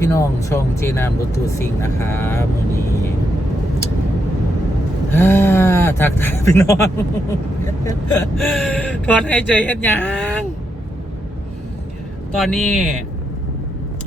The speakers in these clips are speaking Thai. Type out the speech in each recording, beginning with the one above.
พี่น้องช่องเจนามรถตูซิงนะคะมือนี้ฮ่าทักทายพี่น้องถอนให้ใจเฮ็ดยังตอนนี้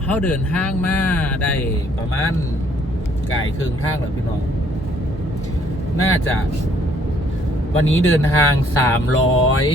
เขาเดินทางมาได้ประมาณไก่ครึ่งทางแล้วพี่น้อง น่าจะ วันนี้เดินทางสามร้อย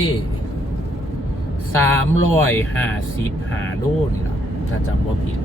สามร้อยห้าสิบหาโลนี่แหละถ้าจำว่าผิด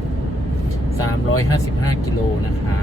สามร้อยห้าสิบห้ากิโลนะคะ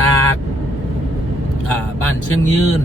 จากาบ้านเชียงยืน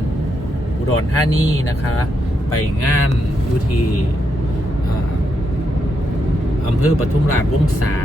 อุดรธานีนะคะ ไปงานยุทีอำเภอปทุมราชวงศา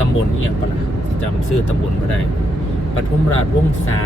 ตำบลเอียงปะละจำชื่อตำบลไม่ได้ปทุมราชวงศา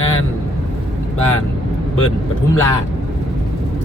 งานบ้านเบิ่นปทุมราช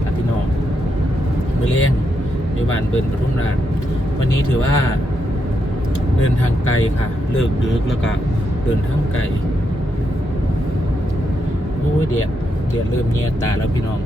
ครับพี่น้องมือเลี้ยงในบ้านเบิ่นปทุมราชวันนี้ถือว่า เดินทางไกลค่ะ เลิกดึกแล้วก็เดินทางไกลโอ้ยเดียดเดียดเริ่มแย่ตาแล้วพี่น้อง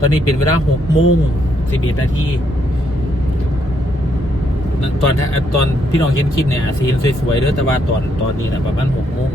ตอนนี้เป็นเวลาหกโมงสิบเอ็ดนาทีตอนตอนพี่น้องเห็นคลิปเนี่ยอาจจะเห็นสวยๆเด้อแต่ว่าตอนตอนนี้นะประมาณหกโมง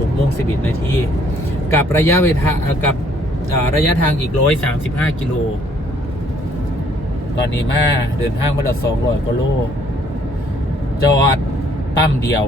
หกโมงสิบเอ็ดนาทีกับระยะเวลากับระยะทางอีกร้อยสามสิบห้ากิโล ตอนนี้มาเดินทางมาแล้วสองร้อยกว่าโล จอดปั๊มเดียว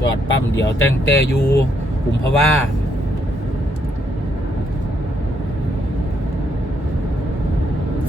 จอดปั๊มเดียวแต่งแต่อยู่กลุ่มพะว่า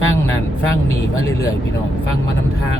ฟังนั่นฟังนี่มาเรื่อยๆพี่น้องฟังมานำทาง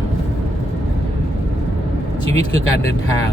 ชีวิตคือการเดินทาง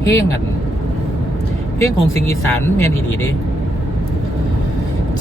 เพลงอันเพลงของสิงห์อีสานแมนอีดีเด้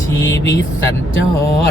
ชีวิตสัญจ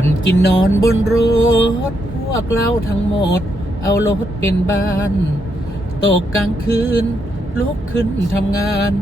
ร กินนอนบนรถ พวกเราทั้งหมด เอารถเป็นบ้าน ตกกลางคืน ลุกขึ้นทำงาน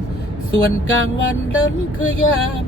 ส่วนกลางวันนั้นคือยาม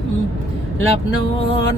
หลับนอน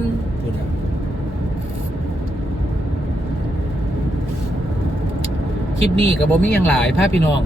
คลิปนี้กับบอมี่ยังหลายภาพพี่น้อง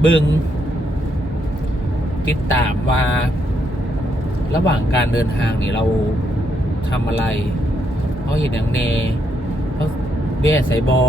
เบิงติดตามว่า ระหว่างการเดินทางนี่เราทำอะไรเขาเห็นอย่างเนเขาเบี้ยใส่บอ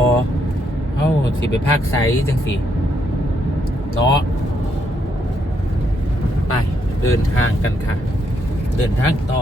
เขาสิไปภาคไซจังสิเนาะไปเดินทางกันค่ะ เดินทางต่อ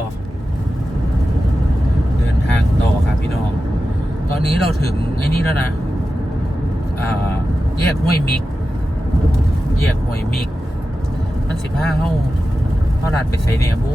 เดินทางต่อค่ะพี่น้อง ตอนนี้เราถึงไอ้นี่แล้วนะอ่าแยกห้วยมิก แยกห้วยมิก มันสิบห้าเข้า เข้ารัดไปใส่เนี่ยบุ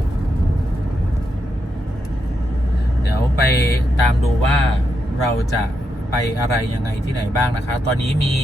เดี๋ยวไปตามดูว่าเราจะไปอะไรยังไงที่ไหนบ้างนะคะ ตอนนี้มี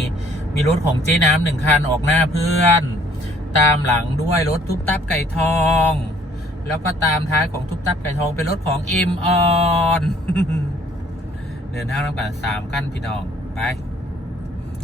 มีรถของเจ๊น้ำหนึ่งคันออกหน้าเพื่อน ตามหลังด้วยรถทุบตับไก่ทอง แล้วก็ตามท้ายของทุบตับไก่ทองเป็นรถของเอ็มออนเดินทางนำกันสามขั้นพี่น้องไป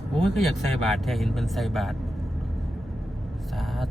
โอ้ยก็อยากใส่บาทแท้เห็นเป็นใส่บาท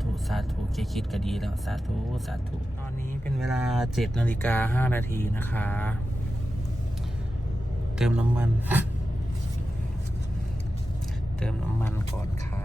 ธุสาธุเคคิดก็ดีแล้ว สาธุสาธุตอนนี้เป็นเวลาเจ็ดนาฬิกาห้านาทีนะคะ เติมน้ำมัน เติมน้ำมันก่อนค่ะ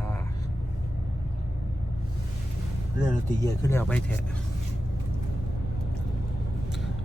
เรื่องตีเยอะขึ้นแล้วไปแทะ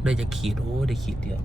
ได้จะขีดโอ้ได้ขีดเดียว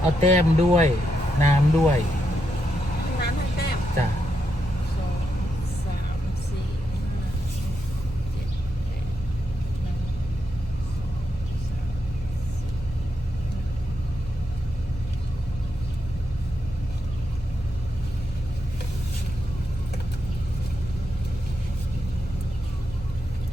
เอาแต้มด้วย น้ำด้วย น้ำทั้งแต้มจ้ะสองสามสี่ห้าหกเจ็ดแปดเก้าสองสามสี่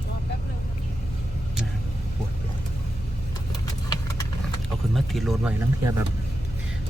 รอแป๊บนึงน้ำปวดเลยเอาขึ้นมาติดรถไว้ลังเทียแบบ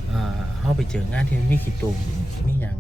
เอ่อเข้าไปเจองานที่มีขีดตุ่มมีอย่าง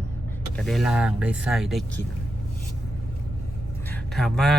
ก็ได้ล่างได้ไส้ได้กิน ถามว่า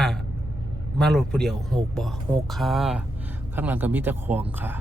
มารถผู้เดียวหกบ่หกค่ะ ข้างหลังก็มีต่ของค่ะ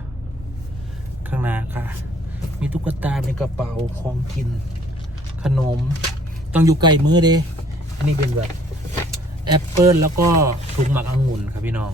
ข้างหน้าค่ะ มีตุ๊กตาในกระเป๋าของกิน ขนม ต้องอยู่ใกล้มือเด้อันนี้เป็นแบบแอปเปิลแล้วก็ถุงหมักองุ่นครับพี่น้อง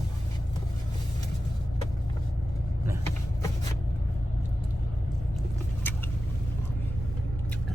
นะ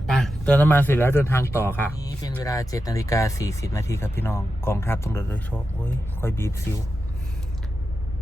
ไปเติมน้ำมันเสร็จแล้วเดินทางต่อค่ะ นี่เป็นเวลา7นาฬิกา40นาทีครับพี่น้องกองทัพตำรวจโดยเฉพาะโอ้ยคอยบีบซิว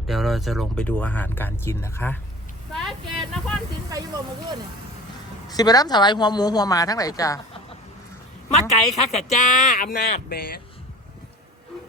เดี๋ยวเราจะลงไปดูอาหารการกินนะคะสาเกตนครศรีไปอยู่บ่เมื่อคืนนี่สิไปรับถวายหัวหมูหัวหมาทั้งไหนจ้ามาไก่คักแต่จ้าอำนาจแบด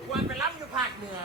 ควรไปรับอยู่ภาคเหนือ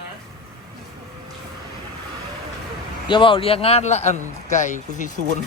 อย่าบอกเรียกงานละอันไก่กุศิซูน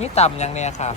นี่ต่ำอย่างเนี้ยค่ะ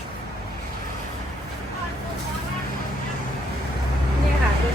นี่ค่ะดู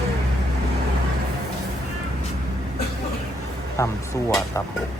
ต่ำสัวต่ำบก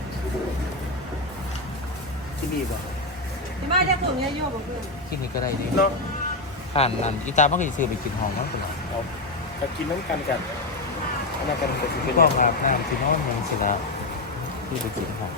ที่นี่บ่ที่มาจากตุ่มเนี่ยอยู่บ่เพื่อนที่นี่ก็ได้นี่เนาะผ่านอันอีตาเมื่อกี้ซื้อไปกินห้องนั่นเป็นไรเอาจะกินน้ำกันกันอันนั้นกันเป็นเป็นก็มาบน้ำที่น้องมันสิแล้วที่ไปกินห้อง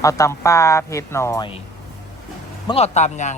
เอาตำปลาเผ็ดหน่อยมึงเอาตำยัง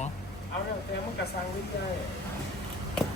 เอาเรื่องแต่มันกระซังวิทย์ได้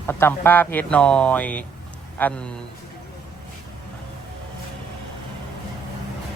เอาตำปลาเผ็ดหน่อย อัน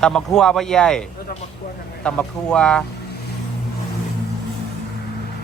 ตำบักทั่วปะใหญ่เราจะมาควรกันไหมตำบักทั่ว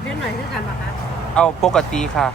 เล่นหน่อยคือกันปะคะเอาปกติค่ะ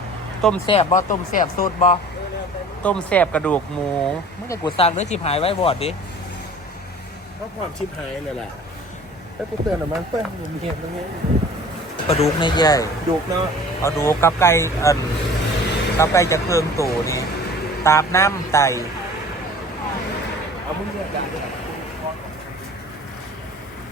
ต้มแซ่บบ่ต้มแซ่บสดบ่เออแล้วแต่ต้มแซ่บกระดูกหมูมึงจะกูสั่งด้วยชิบหายไว้บอดดิเขาความชิบหายเลยแหละแล้วกูเตือนออกมาเพื่อนผมเห็นตรงนี้กระดูกในใหญ่ดุเนาะเอาดูกับไก่อันกับไก่จะเครื่องตูนี่ ตาบน้ำไตเอามึงเลือกได้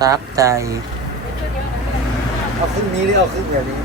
ตาบไตเอาครึ่งนี้หรือเอาครึ่งเดียวนี้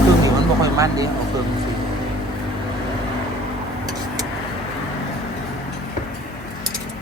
เครื่องนี้มันบ่ค่อยมันดิเอาเครื่องสิ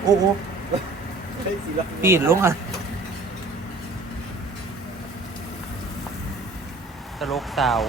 โอ้โหใช่สิละปีนลงอะตลกสาว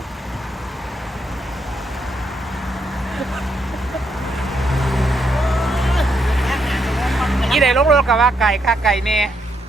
ยี่ไหนลงรถกับว่าไก่ค่าไก่เน่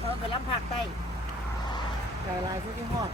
เออไปรับผักใต้ไก่ลายผู้ที่ฮอด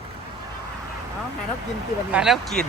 เอาหาเรากินตีบันทางแล้วกิน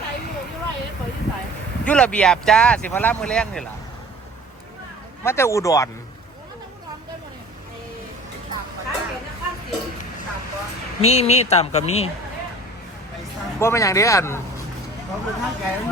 ใส่อยู่อยู่ไรเปิดที่ใส่อยุระเบียบจ้าสิมาล่ามือแรงนี่ล่ะมาแต่อุดรมีมีต่ำกับมีว่าเป็นอย่างเดียวอัน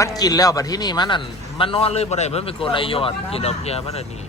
มันกินแล้วบัดที่นี่มันนั่นมันนอนเลยบ่ได้มันเป็นโกไรยอดกินดอกเพียมันอันนี้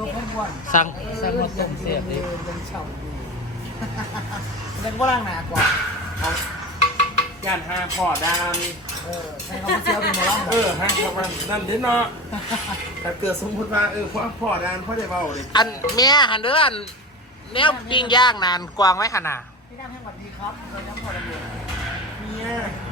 ลงข้างบนสั่งสั่งมาต้มเสียบเลยยังเฉาอยู่ยังก็ล่างหนากว่าเอาย่านห้าพอดานเออให้เขามาเที่ยวเป็นหมอลำเออห้าประมาณนั่นเด้เนาะถ้าเกิดสมมติว่าเออพ่อพ่อดานพ่อได้เบาเลยอันแม่หันเด้ออันแนวปิ้งย่างนานกวางไว้ขนาดพี่น้ำให้หวัดดีครับเราน้ำพอระเบียบเนี่ย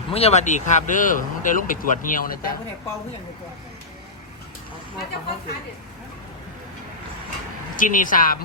มึงอย่าบัดดีครับเด้อมึงได้ลงไปตรวจเงียวนะแต่จ๊ะคนไหนเป่าเพื่อนไปก่อนกินอีสาม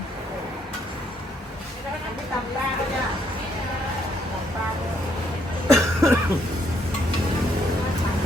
ตำตาเขาเนี่ย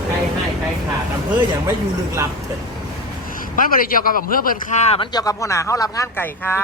ไก่ให้ไก่ขาดอำเภออย่างไม่อยู่ลึกลับเถิดมันบริเกี่ยวกับอำเภอเพิ่นค่ามันเกี่ยวกับหัวหน้าเขารับงานไก่ค่ะ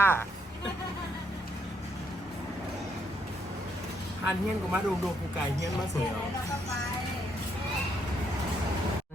อันเฮียนกูมาดูดูกูไก่เฮียนมาสวยเอา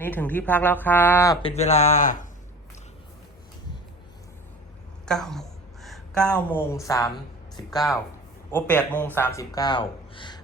นี่ถึงที่พักแล้วค่ะ เป็นเวลาเก้าเก้าโมงสามสิบเก้าโอแปดโมงสามสิบเก้า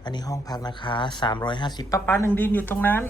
อันนี้ห้องพักนะคะสามร้อยห้าสิบป้าป้าหนึ่งดีมอยู่ตรงนั้น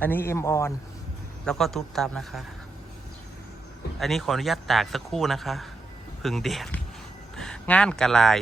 อันนี้เอ็มออน แล้วก็ตุ๊บตับนะคะ อันนี้ขออนุญาตตากสักครู่นะคะ พึ่งเดดงานกะหลาย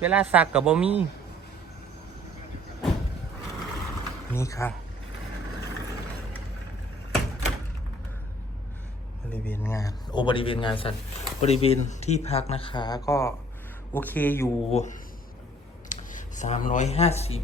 เวลาสักกับบอมี่นี่ค่ะบริเวณงาน โอบริเวณงานสัตว์บริเวณที่พักนะคะ ก็ โอเคอยู่สามร้อยห้าสิบ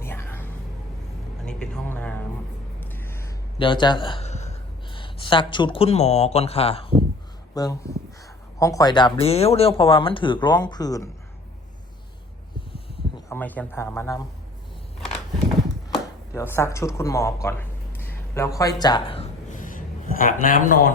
เนี่ย อันนี้เป็นห้องน้ำเดี๋ยวจะซักชุดคุณหมอก่อนค่ะ เบิ้ง ห้องข่อยดำเร็วเร็วเพราะว่ามันถือร่องผื่นเอาไม้แกนผ่ามานำเดี๋ยวซักชุดคุณหมอก่อน แล้วค่อยจะอาบน้ำนอน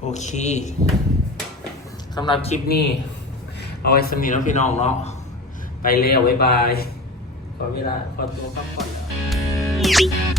โอเคสำหรับคลิปนี้ เอาไว้สมีแล้วพี่น้องเนาะไปเลยเอาไว้บายขอเวลาขอตัวพักผ่อนแล้ว